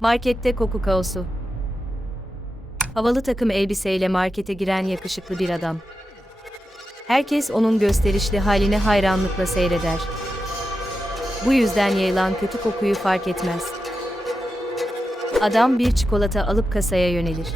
Markette koku kaosu. Havalı takım elbiseyle markete giren yakışıklı bir adam. Herkes onun gösterişli haline hayranlıkla seyreder. Bu yüzden yayılan kötü kokuyu fark etmez. Adam bir çikolata alıp kasaya yönelir.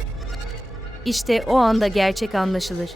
İşte o anda gerçek anlaşılır.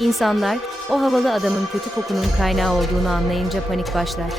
İnsanlar, o havalı adamın kötü kokunun kaynağı olduğunu anlayınca panik başlar.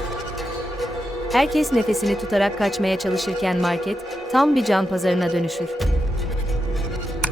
Herkes nefesini tutarak kaçmaya çalışırken market, tam bir can pazarına dönüşür.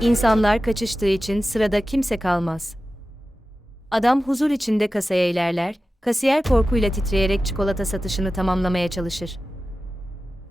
İnsanlar kaçıştığı için sırada kimse kalmaz. Adam huzur içinde kasaya ilerler, kasiyer korkuyla titreyerek çikolata satışını tamamlamaya çalışır.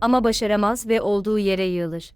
Ama başaramaz ve olduğu yere yığılır.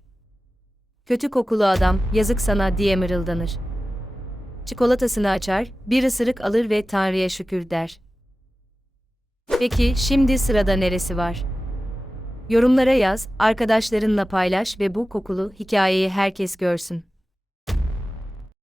Kötü kokulu adam, yazık sana diye mırıldanır. Çikolatasını açar, bir ısırık alır ve Tanrı'ya şükür der. Peki şimdi sırada neresi var? Yorumlara yaz, arkadaşlarınla paylaş ve bu kokulu hikayeyi herkes görsün.